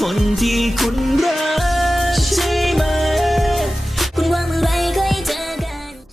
คนที่คุณรัก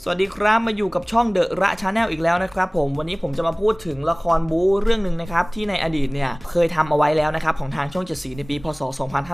สวัสดีครับมาอยู่กับช่องเดอะระชาแนลอีกแล้วนะครับผมวันนี้ผมจะมาพูดถึงละครบู๊เรื่องหนึ่งนะครับที่ในอดีตเนี่ยเคยทำเอาไว้แล้วนะครับของทางช่องเจ็ดสีในปีพศ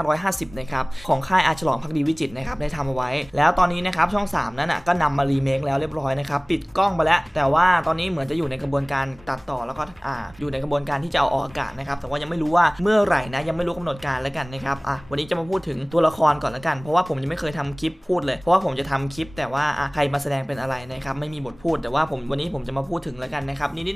2550 นะครับของค่ายอาฉลองพักดีวิจิตนะครับได้ทำเอาไว้ แล้วตอนนี้นะครับช่อง 3 นั้นน่ะก็นำมารีเมคแล้วเรียบร้อยนะครับปิดกล้องไปแล้ว แต่ว่าตอนนี้เหมือนจะอยู่ในกระบวนการตัดต่อแล้วก็อ่าอยู่ในกระบวนการที่จะเอาออกอากาศนะครับแต่ว่ายังไม่รู้ว่าเมื่อไหร่นะยังไม่รู้กำหนดการแล้วกันนะครับอะวันนี้จะมาพูดถึงตัวละครก่อนแล้วกัน เพราะว่าผมยังไม่เคยทำคลิปพูดเลยเพราะว่าผมจะทำคลิป แต่ว่าอะใครมาแสดงเป็นอะไรนะครับไม่มีบทพูดแต่ว่าผมวันนี้ผมจะมาพูดถึงแล้วกันนะครับนิด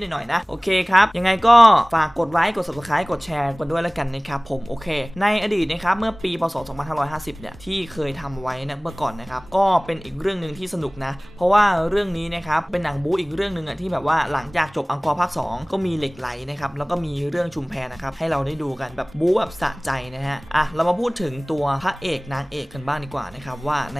ๆหน่อยๆนะโอเคครับยังไงก็ฝากกดไลค์กด subscribe กดแชร์กันด้วยแล้วกันนะครับผมโอเค ในอดีตนะครับเมื่อปีพศ 2550 เนี่ยที่เคยทำไว้นะเมื่อก่อนนะครับก็เป็นอีกเรื่องหนึ่งที่สนุกนะ เพราะว่าเรื่องนี้นะครับเป็นหนังบู๊อีกเรื่องหนึ่งอะที่แบบว่าหลังจากจบอังกอร์ภาค 2 ก็มีเหล็กไหลนะครับแล้วก็มีเรื่องชุมแพนะครับให้เราได้ดูกันแบบบู๊แบบสะใจนะฮะอะเรามาพูดถึงตัวพระเอกนางเอกกันบ้างดีกว่านะครับว่าใน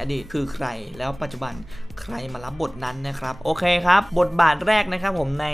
อดีตคือใครแล้วปัจจุบันใครมารับทนั้นนะครับโอเคครับบทบาทแรกนะครับผมใน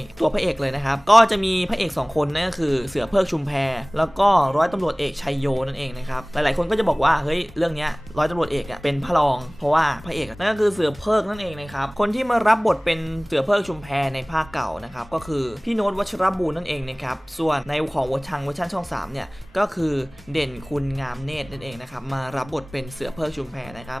ตัวพระเอกเลยนะครับก็จะมีพระเอก 2 คนนั่นก็คือเสือเพิกชุมแพแล้วก็ร้อยตำรวจเอกชัยโยนั่นเองนะครับหลายๆคนก็จะบอกว่าเฮ้ยเรื่องนี้ร้อยตำรวจเอกอะเป็นพระรอง เพราะว่าพระเอกนั่นก็คือเสือเพิกนั่นเองนะครับคนที่มารับบทเป็นเสือเพิกชุมแพในภาคเก่านะครับก็คือพี่โน้ตวัชรบูรนั่นเองนะครับส่วนในของวอชันเวอร์ชันช่อง3เนี่ยก็คือเด่นคุณงามเนตรนั่นเองนะครับมารับบทเป็นเสือเพิกชุมแพนะครับ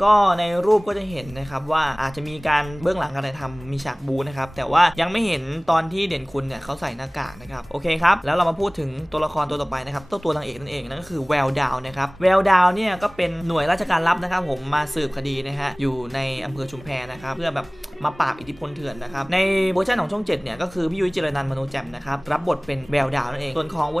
ก็ในรูปก็จะเห็นนะครับว่าอาจจะมีการเบื้องหลังการถ่ายทำมีฉากบูนะครับแต่ว่ายังไม่เห็นตอนที่เด่นคุณเนี่ยเขาใส่หน้ากากนะครับโอเคครับแล้วเรามาพูดถึงตัวละครตัวต่อไปนะครับตัวตัวนางเอกนั่นเองนั่นก็คือแววดาวนะครับแววดาวเนี่ยก็เป็นหน่วยราชการลับนะครับผมมาสืบคดีนะฮะอยู่ในอำเภอชุมแพนะครับเพื่อแบบมาปราบอิทธิพลเถื่อนนะครับในเวอร์ชันของช่อง7เนี่ยก็คือพี่ยุ้ยเจริญนันมโนแจ่มนะครับรับบทเป็นแววดาวนั่นเองส่วนของเวอ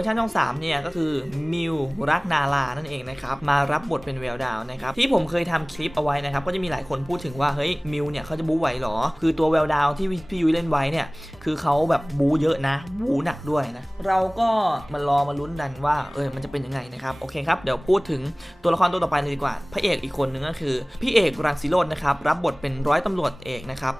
ร์ชันช่อง3เนี่ยก็คือมิวรักนาลานั่นเองนะครับมารับบทเป็นแววดาวนะครับที่ผมเคยทำคลิปเอาไว้นะครับก็จะมีหลายคนพูดถึงว่าเฮ้ยมิวเนี่ยเขาจะบู๊ไหวเหรอ คือตัวแววดาวที่พี่ยุ้ยเล่นไว้เนี่ย คือเขาแบบบู๊เยอะนะ บู๊หนักด้วยนะ เราก็มารอมาลุ้นกันว่า เออ มันจะเป็นยังไงนะครับ โอเคครับ เดี๋ยวพูดถึงตัวละครตัวต่อไปเลยดีกว่า พระเอกอีกคนนึงก็คือ พี่เอกรังสีโรจน์นะครับ รับบทเป็นร้อยตำรวจเอกนะครับ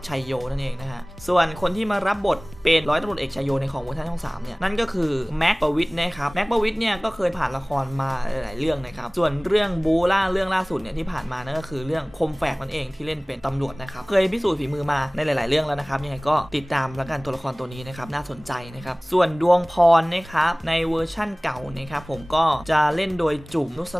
ชัยโยนั่นเองนะฮะ ส่วนคนที่มารับบทเป็นร้อยตำรวจเอกชัยโยในของเวอร์ชันช่อง3เนี่ย นั่นก็คือแม็กประวิทย์นะครับ แม็กประวิทย์เนี่ยก็เคยผ่านละครมาหลายเรื่องนะครับ ส่วนเรื่องบูล่าเรื่องล่าสุดเนี่ยที่ผ่านมานั่นก็คือเรื่องคมแฝกนั่นเองที่เล่นเป็นตำรวจนะครับ เคยพิสูจน์ฝีมือมาในหลาย ๆ เรื่องแล้วนะครับ ยังไงก็ติดตามแล้วกันตัวละครตัวนี้นะครับ น่าสนใจนะครับ ส่วนดวงพรนะครับในเวอร์ชั่นเก่านะครับผมก็จะเล่นโดยจุ่มนุส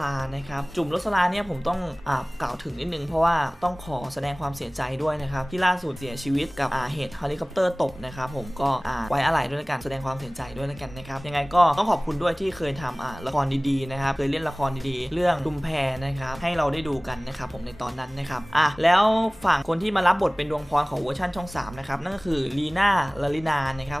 ลานะครับจุ่มนุสลาเนี่ยผมต้องอ่ากล่าวถึงนิดนึง เพราะว่าต้องขอแสดงความเสียใจด้วยนะครับที่ล่าสุดเสียชีวิตกับอ่าเหตุเฮลิคอปเตอร์ตกนะครับผมก็อ่าไว้อะไรด้วยแล้วกันแสดงความเสียใจด้วยแล้วกันนะครับยังไงก็ต้องขอบคุณด้วยที่เคยทำอ่าละครดีๆนะครับเคยเล่นละครดีๆ เรื่องจุมแพนะครับให้เราได้ดูกันนะครับผมในตอนนั้นนะครับอะแล้วฝั่งคนที่มารับบทเป็นดวงพรของเวอร์ชันช่อง3นะครับนั่นก็คือลีน่าลาลินานะครับ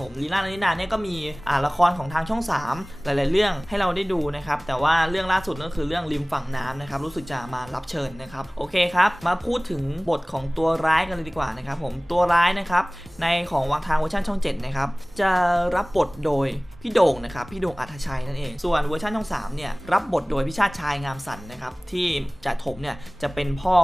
ผมลีน่าลาลินาเนี่ยก็มีอ่าละครของทางช่อง 3 หลาย ๆ เรื่องให้เราได้ดูนะครับแต่ว่าเรื่องล่าสุดก็คือเรื่องริมฝั่งน้ำนะครับรู้สึกจะมารับเชิญนะครับโอเคครับมาพูดถึงบทของตัวร้ายกันเลยดีกว่านะครับผมตัวร้ายนะครับในของวางทางเวอร์ชันช่อง7นะครับจะรับบทโดยพี่โด่งนะครับพี่โด่งอัธชัยนั่นเองส่วนเวอร์ชันช่อง3เนี่ยรับบทโดยพี่ชาติชายงามสันนะครับที่จะถมเนี่ยจะเป็นพ่อ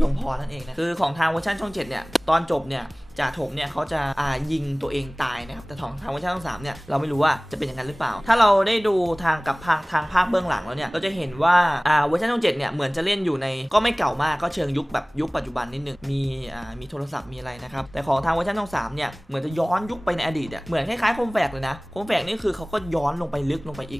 ดวงพรนั่นเองนะคือของทางเวอร์ชันช่อง7เนี่ยตอนจบเนี่ยจ่าถมเนี่ยเขาจะอ่ายิงตัวเองตายนะครับแต่ของทางเวอร์ชันช่องสามเนี่ยเราไม่รู้ว่าจะเป็นอย่างนั้นหรือเปล่า ถ้าเราได้ดูทางกับภาคทางภาคเบื้องหลังแล้วเนี่ยเราจะเห็นว่าอ่าเวอร์ชันช่องเจ็ดเนี่ยเหมือนจะเล่นอยู่ในก็ไม่เก่ามากก็เชิงยุคแบบยุคปัจจุบันนิดนึงมีอ่ามีโทรศัพท์มีอะไรนะครับแต่ของทางเวอร์ชันช่องสามเนี่ยเหมือนจะย้อนยุคไปในอดีตอะเหมือนคล้ายๆโคมแฝกเลยนะโคมแฝกนี่คือเขาก็ย้อนลงไปลึกลงไปอี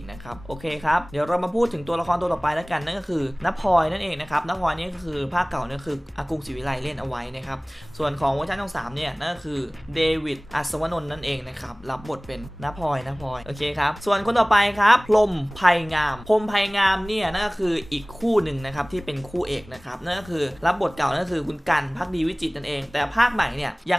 กนะครับโอเคครับเดี๋ยวเรามาพูดถึงตัวละครตัวต่อไปแล้วกันนั่นก็คือนภพอยนั่นเองนะครับนภพลอยนี่ก็คือภาคเก่านี่คืออากุงศรีวิไลเล่นเอาไว้นะครับส่วนของเวอร์ชันช่องสามเนี่ยนั่นก็คือเดวิดอัศวนนท์นั่นเองนะครับ รับบทเป็นน้าพลอยน้าพลอยโอเคครับ ส่วนคนต่อไปครับพรมภัยงามพรมภัยงามเนี่ยนั่นก็คืออีกคู่หนึ่งนะครับที่เป็นคู่เอกนะครับนั่นก็คือรับบทเก่านั่นก็คือคุณกันพักดีวิจิตนั่นเอง แต่ภาคใหม่เนี่ยยั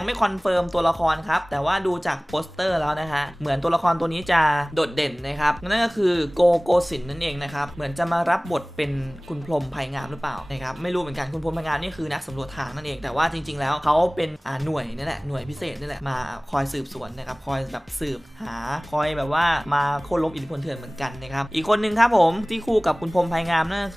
งไม่คอนเฟิร์มตัวละครครับแต่ว่าดูจากโปสเตอร์แล้วนะฮะเหมือนตัวละครตัวนี้จะโดดเด่นนะครับนั่นก็คือโกโกสินนั่นเองนะครับเหมือนจะมารับบทเป็นคุณพรมภัยงามหรือเปล่านะครับไม่รู้เหมือนกันคุณพรมภัยงามนี่คือนักสำรวจทางนั่นเองแต่ว่าจริง ๆ แล้วเขาเป็นหน่วยนี่แหละหน่วยพิเศษนี่แหละมาคอยสืบสวนนะครับคอยแบบสืบหาคอยแบบว่ามาโค่นล้มอิทธิพลเถื่อนเหมือนกันนะครับอีกคนหนึ่งครับผมที่คู่กับคุณพรหมไพงามนั่นก็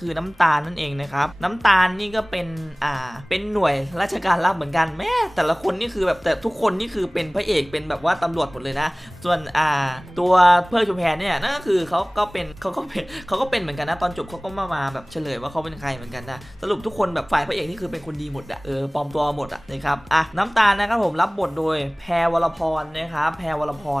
คือน้ำตาลนั่นเองนะครับน้ำตาลนี่ก็เป็นอ่าเป็นหน่วยราชการรับเหมือนกันแม่แต่ละคนนี่คือแบบแต่ทุกคนนี่คือเป็นพระเอกเป็นแบบว่าตำรวจหมดเลยนะ ส่วนอ่าตัวเพื่อชุมแพรเนี่ยนั่นก็คือเขาก็เป็นเขาก็เป็นเขาก็เป็นเหมือนกันนะตอนจบเขาก็มามาแบบเฉลยว่าเขาเป็นใครเหมือนกันนะสรุปทุกคนแบบฝ่ายพระเอกนี่คือเป็นคนดีหมดอะเออปลอมตัวหมดอะนะครับอะน้ำตาลนะครับผมรับบทโดยแพรวรพรนะครับแพรวรพร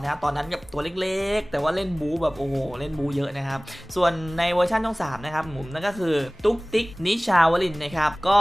นะครับตอนนั้นกับตัวเล็กๆ แต่ว่าเล่นบูแบบโอ้โหเล่นบูเยอะนะครับ ส่วนในเวอร์ชันช่อง3นะครับผมนั่นก็คือตุ๊กติ๊กนิชาวลินนะครับก็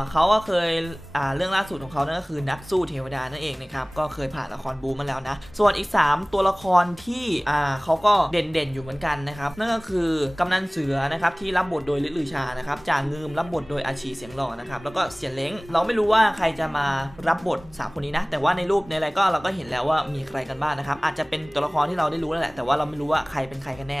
เขาก็เคยอ่าเรื่องล่าสุดของเขานั่นก็คือนักสู้เทวดานั่นเองนะครับก็เคยผ่านละครบูมาแล้วนะส่วนอีก 3 ตัวละครที่อ่าเขาก็เด่นๆอยู่เหมือนกันนะครับนั่นก็คือกำนันเสือนะครับที่รับบทโดยลิลือชานะครับจ่างืมรับบทโดยอาชีเสียงหล่อนะครับแล้วก็เสียเล้งเราไม่รู้ว่าใครจะมารับบทสามคนนี้นะ แต่ว่าในรูปในอะไรก็เราก็เห็นแล้วว่ามีใครกันบ้างนะครับ อาจจะเป็นตัวละครที่เราได้รู้แล้วแหละ แต่ว่าเราไม่รู้ว่าใครเป็นใครกันแน่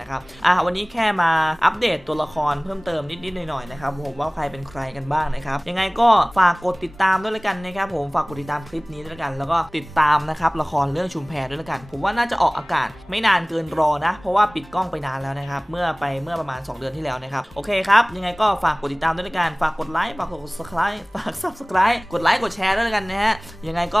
นะครับ อะวันนี้แค่มาอัปเดตตัวละครเพิ่มเติมนิดๆหน่อยๆนะครับผมว่าใครเป็นใครกันบ้างนะครับ ยังไงก็ฝากกดติดตามด้วยละกันนะครับผมฝากกดติดตามคลิปนี้ด้วยละกัน แล้วก็ติดตามนะครับละครเรื่องชุมแพด้วยละกัน ผมว่าน่าจะออกอากาศไม่นานเกินรอนะ เพราะว่าปิดกล้องไปนานแล้วนะครับ เมื่อไปเมื่อประมาณ 2 เดือนที่แล้วนะครับ โอเคครับ ยังไงก็ฝากกดติดตามด้วยละกัน ฝากกดไลค์ ฝากกด subscribe ฝาก subscribe กดไลค์ กดแชร์ด้วยละกันนะฮะยังไงก็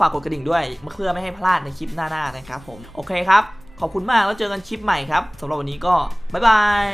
ฝากกดกระดิ่งด้วยเพื่อไม่ให้พลาดในคลิปหน้าๆนะครับผมโอเคครับ ขอบคุณมากแล้วเจอกันคลิปใหม่ครับสำหรับวันนี้ก็บ๊ายบาย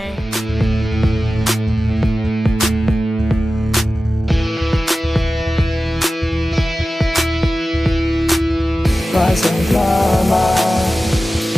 ฟ้าส่งข้ามา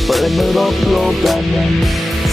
เปิดมือรบโลกกัน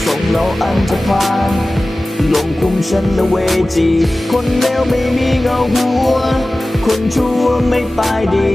ส่งเราอันจะพานลงคุมฉันละเวจี คนเลวไม่มีเงาหัว คนชั่วไม่ตายดี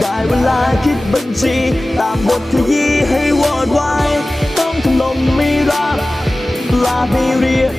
ได้เวลาคิดบัญชี ตามบทขยี้ให้วอดวายต้องถล่มไม่รับลาไม่เรียบ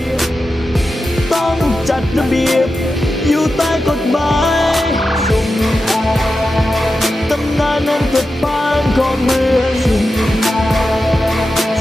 ต้องจัดระเบียบ อยู่ใต้กฎหมายตำนานนั้นจะปานของเมือง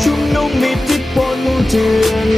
ชุมนุมมีอิทธิพลเถื่อน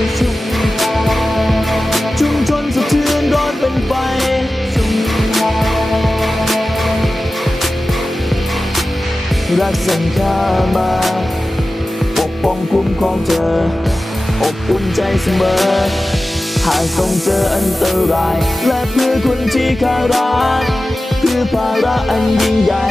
ชุมชนสะเทือนร้อนเป็นไฟ รักสังข้ามา ปกป้องคุ้มครองเธอ อบอุ่นใจเสมอ หากต้องเจออันตราย และเพื่อคนที่ข้ารักเพื่อภาระอันยิ่งใหญ่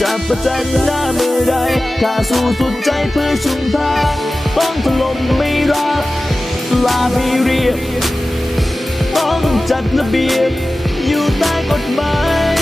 จะประจันหน้าเมื่อใดข้าสู้สุดใจเพื่อชุมพาต้องถล่มไม่รักลาไม่เรียบ ต้องจัดระเบียบ อยู่ใต้กฎหมาย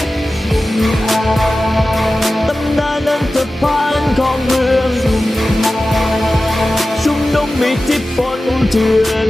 เถื่อน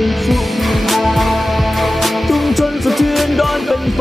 ชุมชนสะเทือนร้อนเป็นไฟ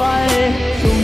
ชุม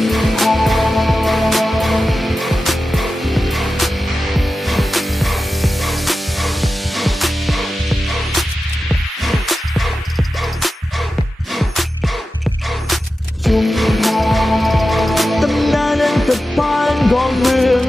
ตำนานนั้นจะพานของเมือง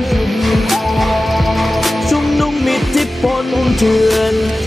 ชุมนุมมีอิทธิพลเถื่อน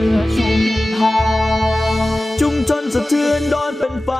เถื่อนชุมชนสะเทือนร้อนเป็นไฟ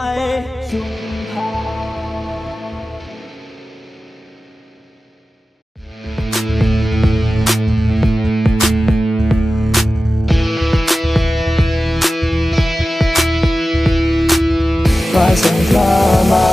ฟ้าส่งข้ามา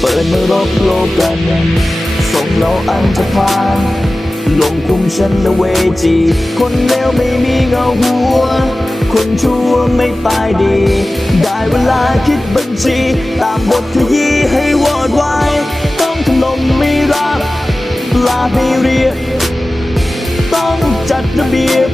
เปิดมือรบโลกกัน ส่งเราอันจะพาน ลงคุมฉันละเวจี คนเลวไม่มีเงาหัว คนชั่วไม่ตายดี ได้เวลาคิดบัญชี ตามบทขยี้ให้วอดวายต้องถล่มไม่รับลาไม่เรียบต้องจัดระเบียบ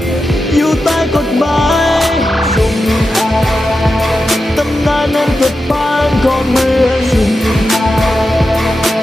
อยู่ใต้กฎหมายตำนานนั้นจะปานของเมือง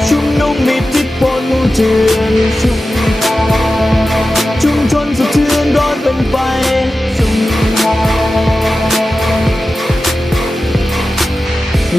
ชุมนุมมีอิทธิพลเถื่อน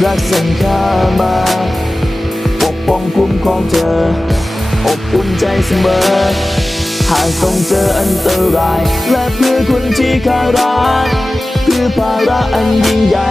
รักสังข้ามา ปกป้องคุ้มครองเธอ อบอุ่นใจเสมอ หากต้องเจออันตราย และเพื่อคนที่ข้ารักเพื่อภาระอันยิ่งใหญ่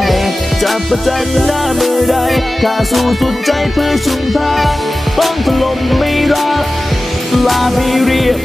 จะประจันหน้ามือใดข้าสู้สุดใจเพื่อชุมทางต้องถล่มไม่รักลาไม่เรียบ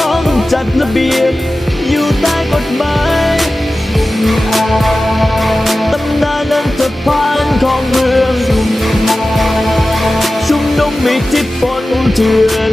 ต้องจัดระเบียบ อยู่ใต้กฎหมายตำนานนันทพานของเมือง ชุมนุมมีจิตปนเถื่อน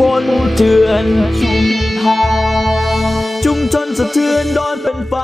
มีอิทธิพลเถื่อนชุมชนสะเทือนดอนเป็นไฟ